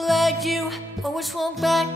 like you always want back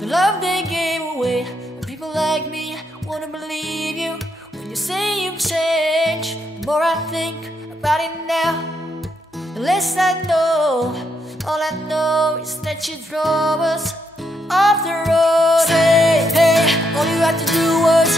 the love they gave away. And people like me wanna believe you when you say you've changed. The more I think about it now, the less I know. All I know is that you drove us off the road. Say, hey, all you had to do was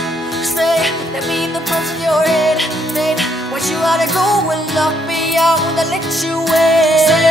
say, let me in the palms of your head. Then, why'd you wanna go and lock me out when I let you in?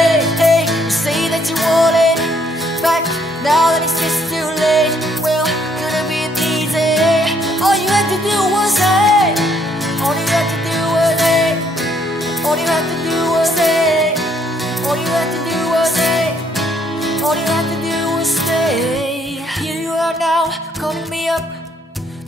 Now that it's just too late, well, have been easy. All you had to do was say, all you had to do was say, all you had to do was say, all you had to do was say, all you had to do was stay. Here you are now, calling me up.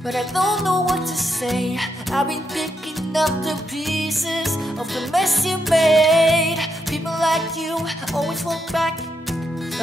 But I don't know what to say. I've been picking up the pieces of the mess you made. People like you always want back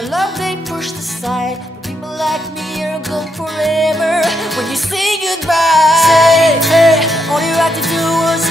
the love they pushed aside. But people like me are gone forever. When you say goodbye, say, hey, all you had to do was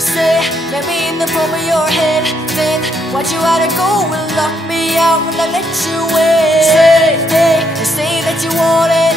say, let me in the palm of your head. Then why'd you had to go and lock me out when I let you in? Say, hey, you say that you want it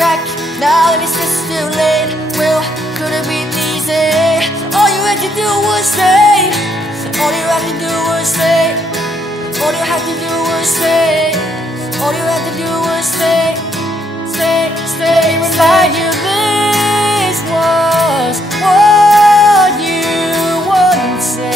back. Now that it's just too late, well, could have been easy. All you had to do was say, all you had to do was say, all you had to do was say, say, stay, remind you this was what you wanted.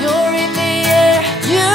You're in the air, you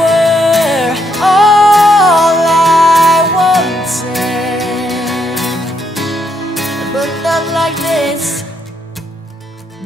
were all I wanted. But not like this,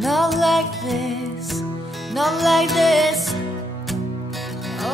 not like this, not like this.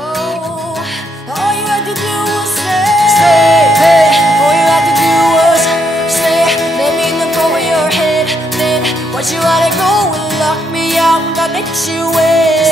Oh, all you had to do was say, say, hey, all you had to do was say, let me in the palm of your head. Then, why'd you had to go and lock me out and let you in?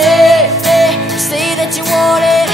Say, say that you want it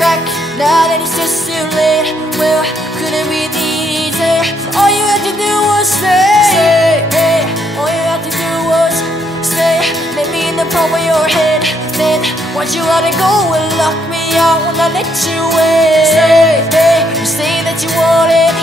back. Now that it's just too late, well, could it be easy? All you had to do was say, say, hey, all you had to do was say, let me in the palm of your head. Then, why'd you had to go and lock me out when I let you in? Say, hey, you say that you want it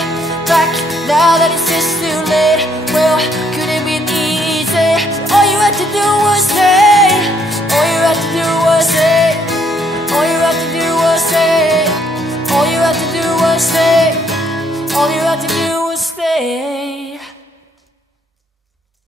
back. Now that it's just too late, well, could it be easy? All you had to do was say, all you had to do was say, all you had to do was say, all you had to do was say, all you had to do was stay.